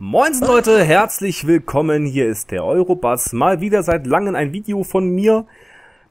Moin Leute, herzlich willkommen. Hier ist der Eurobus. Mal wieder seit langem ein Video von mir.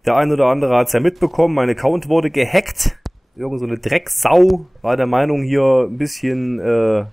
Der ein oder andere hat es ja mitbekommen. Mein Account wurde gehackt. Irgend so eine Drecksau war der Meinung, hier ein bisschen äh,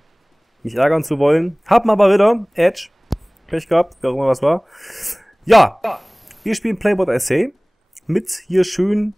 mich ärgern zu wollen. Haben aber wieder Edge. Pech gehabt, wer auch immer was war. Ja, wir spielen Playboard Essay. Mit hier schön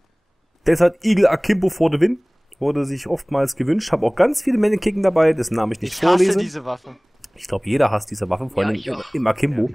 Desert Eagle Akimbo for the win. Wurde sich oftmals gewünscht. Habe auch ganz viele Männerkicken dabei, dessen Namen ich nicht Ich vorlese. hasse diese Waffe. Ich glaube, jeder hasst diese Waffen, vor allem Ja, im, im Akimbo.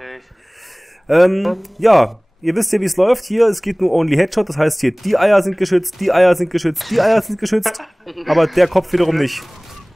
Ähm, ja, ihr wisst ja, wie es läuft. Hier, es geht nur Only Headshot. Das heißt hier, die Eier sind geschützt, die Eier sind geschützt, die Eier sind geschützt. aber der Kopf wiederum nicht.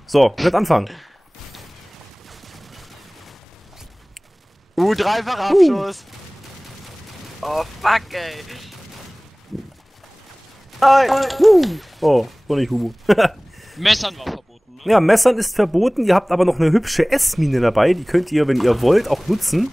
So, wird anfangen. Uh, dreifacher Abschuss. Oh fuck, ey. Oh, war nicht Hubu. Messern war ne? Ja, Messern ist verboten. Ihr habt aber noch eine hübsche S-Mine dabei. Die könnt ihr, wenn ihr wollt, auch nutzen.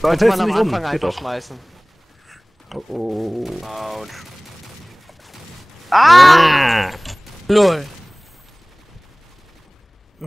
Sollte man am nicht um, Anfang geht einfach doch. schmeißen. Oh, oh. Autsch. Ah! LOL.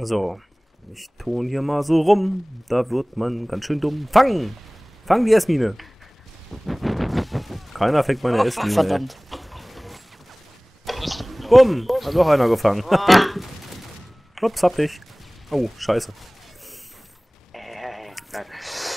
So. Ich ton hier mal so rum. Da wird man ganz schön dumm. Fangen! Fang die S-Mine. Keiner fängt meine S-Mine. ey. Verdammt. Bumm! Hat auch einer gefangen. Ups, hab dich. Oh, scheiße.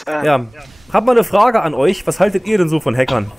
Ja, hab mal eine Frage an euch. Was haltet ihr denn so von Hackern?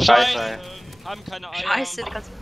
Scheiße, ey. haben keine Eier. Scheiße, die vergessen.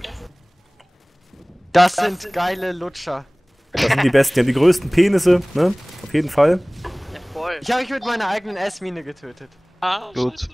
Das sind geile Lutscher. Das sind die besten. Die haben die größten Penisse, ne? Auf jeden Fall. Ja, voll. Ich habe mich mit meiner eigenen S-Mine getötet. Ah, Gut.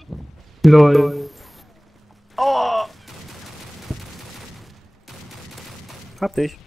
LOL. Hab dich.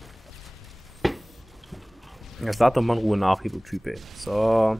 Jetzt lad doch mal in Ruhe nach, hier, du Typ, ey. So.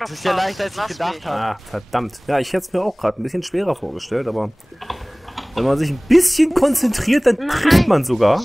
Das ist ja leichter, als ich gedacht habe. Ah, verdammt. Ja, ich hätte es mir auch gerade ein bisschen schwerer vorgestellt, aber wenn man sich ein bisschen konzentriert, dann trifft man sogar.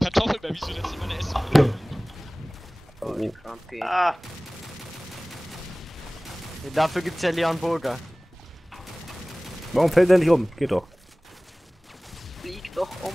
Kartoffelbär, wieso lässt meine Essen? Oh, Krampi. Ah. Dafür gibt's ja Leon Burger. Warum fällt der nicht um? Geht doch. Flieg doch um.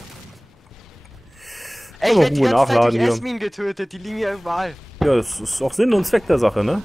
Ey, ich werd die Ruhe ganze Zeit nachladen hier. S-Minen getötet, die liegen ja überall. Ja, das ist auch Sinn und Zweck der Sache, ne?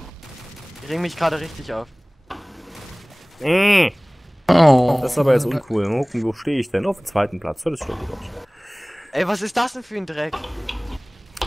Ich reg mich gerade richtig auf. Äh, Oh. Das ist aber jetzt uncool. Mal gucken, wo stehe ich denn? Auf dem zweiten Platz. Das ist schon gut aus. Ey, was ist das denn für ein Dreck?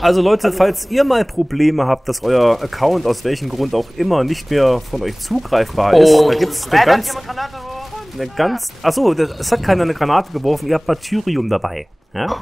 Also Leute, falls ihr mal Probleme habt, dass euer Account aus welchem Grund auch immer nicht mehr von euch zugreifbar ist, Oh. da gibt's eine ganz, eine ganz, achso, es hat keiner eine Granate geworfen, ihr habt Martyrium dabei, ja?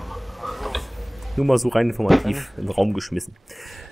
Nur mal so rein informativ in den Raum geschmissen.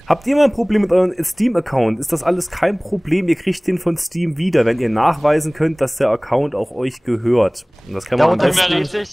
Habt ihr mal ein Problem mit eurem Steam-Account, ist das alles kein Problem, ihr kriegt den von Steam wieder, wenn ihr nachweisen könnt, dass der Account auch euch gehört. Und das kann man am besten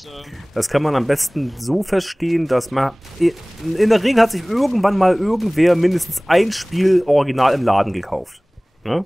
das kann man am besten so verstehen, dass man. In der Regel hat sich irgendwann mal irgendwer mindestens ein Spiel original im Laden gekauft. Ne?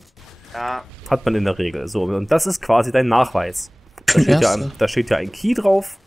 Ja. Hat man in der Regel. So, und das ist quasi dein Nachweis. Da steht, ja, ein- da steht ja ein Key drauf.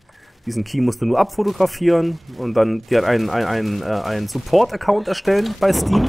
Diesen Key musst du nur abfotografieren und dann dir einen, einen, einen, äh, einen Support-Account erstellen bei Steam.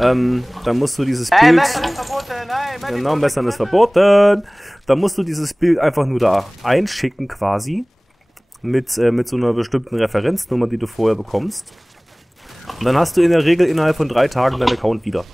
Ähm, dann musst du dieses Ey, Bild. Messer ist verboten, nein, Genau, Messern ist verboten. Da musst du dieses Bild einfach nur da einschicken quasi. Mit, äh, mit so einer bestimmten Referenznummer, die du vorher bekommst. Und dann hast du in der Regel innerhalb von drei Tagen deinen Account wieder.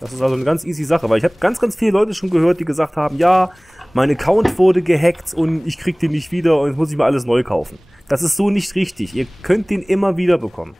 Das ist also eine ganz easy Sache, weil ich habe ganz, ganz viele Leute schon gehört, die gesagt haben, ja, mein Account wurde gehackt und ich krieg den nicht wieder und jetzt muss ich mal alles neu kaufen. Das ist so nicht richtig. Ihr könnt den immer wieder bekommen.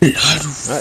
Ja,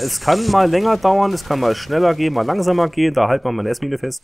es kann mal länger dauern, es kann mal schneller gehen, mal langsamer gehen, da halt man meine S-Mine fest.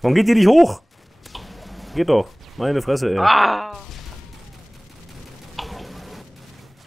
Warum geht ihr nicht hoch? Geht doch. Meine Fresse, ey. Ah!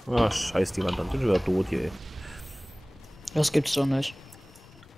Ah, scheiß die Wand, dann bin ich wieder tot hier, ey. Das gibt's doch nicht.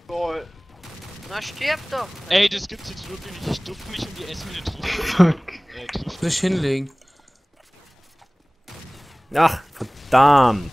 Na stirb doch! Ey, das gibt's jetzt wirklich nicht. Ich durfte mich um die Essmine treffen. Äh, treffen. Nicht hinlegen. Ach, verdammt.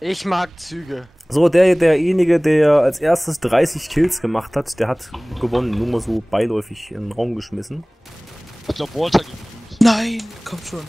Ich mag Züge. So, der, derjenige, der als erstes 30 Kills gemacht hat, der hat gewonnen. Nur mal so beiläufig in den Raum geschmissen. Ich glaub, Walter gewinnt. Nein, komm schon.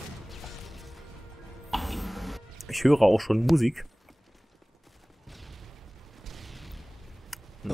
Ich höre auch schon Musik.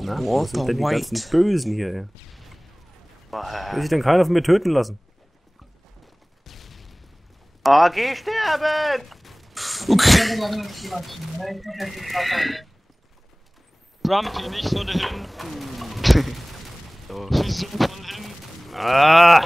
Na, wo sind Walter denn die White. ganzen Bösen hier, ey? Will sich denn keiner von mir töten lassen? AG sterben! Grumpy, nicht von hinten. Wieso von hinten? Ah!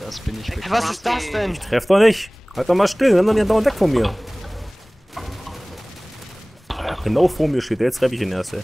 Das bin ich Ey, was ist das denn? Treff doch nicht. Halt doch mal still, renn doch nicht dauernd weg von mir. Genau vor mir steht, der. jetzt treffe ich ihn erst. ey.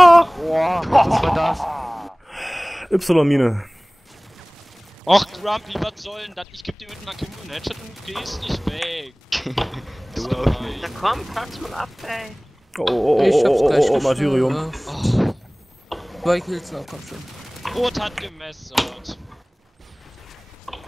Boah, was war das? Y-Mine. Och, Grumpy, was soll denn das? Ich geb dir mit einer Kimbo einen Headshot und du gehst nicht weg. Du auch nicht. Na komm, platz mal ab, ey. Oh, oh, oh, Ich oh, hab's oh, oh, oh, geschafft, Martyrium. ja. Zwei Kills noch, komm schon. Rot hat gemessert.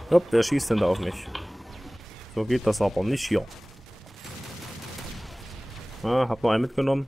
Hopp, wer schießt denn da auf mich? So geht das aber nicht hier. Ah, hab noch einen mitgenommen.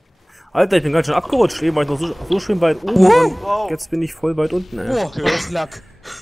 Alter, ich bin ganz schön abgerutscht. Eben war ich noch so, so schön weit oben und Wow. jetzt bin ich voll weit unten. Ey. Boah, das Lack.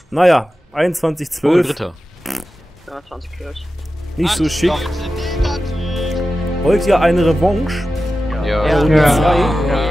Naja, 21, Oh, 12. Dritter. 20 Kills. nicht so schick. Wollt ihr eine Revanche? Ja. Ja. Ja. Ja.